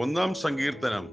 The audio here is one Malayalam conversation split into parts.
ഒന്നാം സങ്കീർത്തനം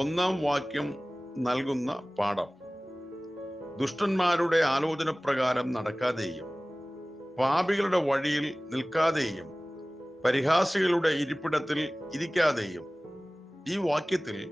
ഒന്നാം വാക്യം നൽകുന്ന പാഠം. ദുഷ്ടന്മാരുടെ ആലോചന പ്രകാരം നടക്കാതെയും പാപികളുടെ വഴിയിൽ നിൽക്കാതെയും പരിഹാസികളുടെ ഇരിപ്പിടത്തിൽ ഇരിക്കാതെയും ഈ വാക്യത്തിൽ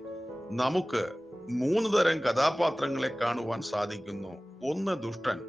നമുക്ക് മൂന്ന് തരം കഥാപാത്രങ്ങളെ കാണുവാൻ സാധിക്കുന്നു. ഒന്ന് ദുഷ്ടൻ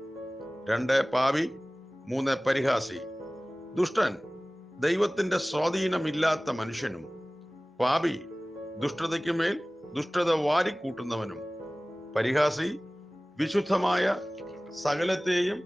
രണ്ട് പാവി മൂന്ന് പരിഹാസി. ദുഷ്ടൻ ദൈവത്തിന്റെ സ്വാധീനമില്ലാത്ത മനുഷ്യനും പാപി ദുഷ്ടതയ്ക്ക് മേൽ ദുഷ്ടത വാരിക്കൂട്ടുന്നവനും പരിഹാസി വിശുദ്ധമായ സകലത്തെയും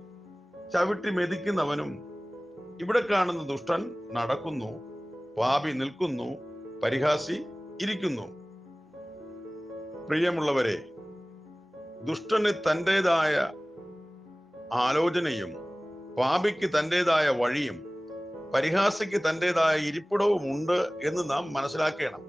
ചവിട്ടി മെതിക്കുന്നവനും. ഇവിടെ കാണുന്ന ദുഷ്ടൻ നടക്കുന്നു പാപി നിൽക്കുന്നു പരിഹാസി ഇരിക്കുന്നു. പ്രിയമുള്ളവരെ ദുഷ്ടന് തന്റെതായ ആലോചനയും പാപിക്ക് തന്റെതായ വഴിയും പരിഹാസിക്ക് തന്റെതായ ഇരിപ്പിടവും ഉണ്ട് എന്ന് നാം മനസ്സിലാക്കണം.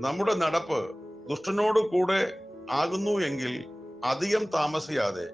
നമ്മുടെ നടപ്പ് ദുഷ്ടനോട് കൂടെ ആകുന്നു എങ്കിൽ അധികം താമസിയാതെ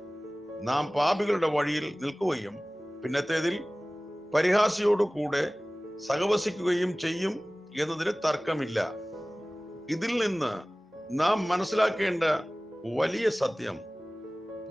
നാം പാപികളുടെ വഴിയിൽ നിൽക്കുകയും പിന്നത്തേതിൽ പരിഹാസിയോട് കൂടെ സഹവസിക്കുകയും ചെയ്യും എന്നതിന് തർക്കമില്ല. ഇതിൽ നിന്ന് നാം മനസ്സിലാക്കേണ്ട വലിയ സത്യം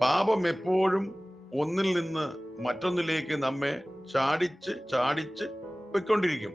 പാപം എപ്പോഴും ഒന്നിൽ നിന്ന് മറ്റൊന്നിലേക്ക് നമ്മെ ചാടിച്ച് ചാടിച്ച് പൊയ്ക്കൊണ്ടിരിക്കും.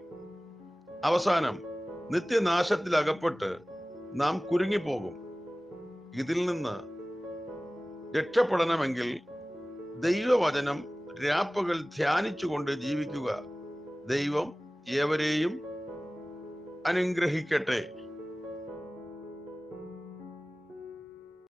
അവസാനം നിത്യനാശത്തിൽ അകപ്പെട്ട് നാം കുരുങ്ങിപ്പോകും. ഇതിൽ നിന്ന് രക്ഷപ്പെടണമെങ്കിൽ ദൈവവചനം രാപ്പകൽ ധ്യാനിച്ചുകൊണ്ട് ജീവിക്കുക. ദൈവം ഏവരെയും അനുഗ്രഹിക്കട്ടെ.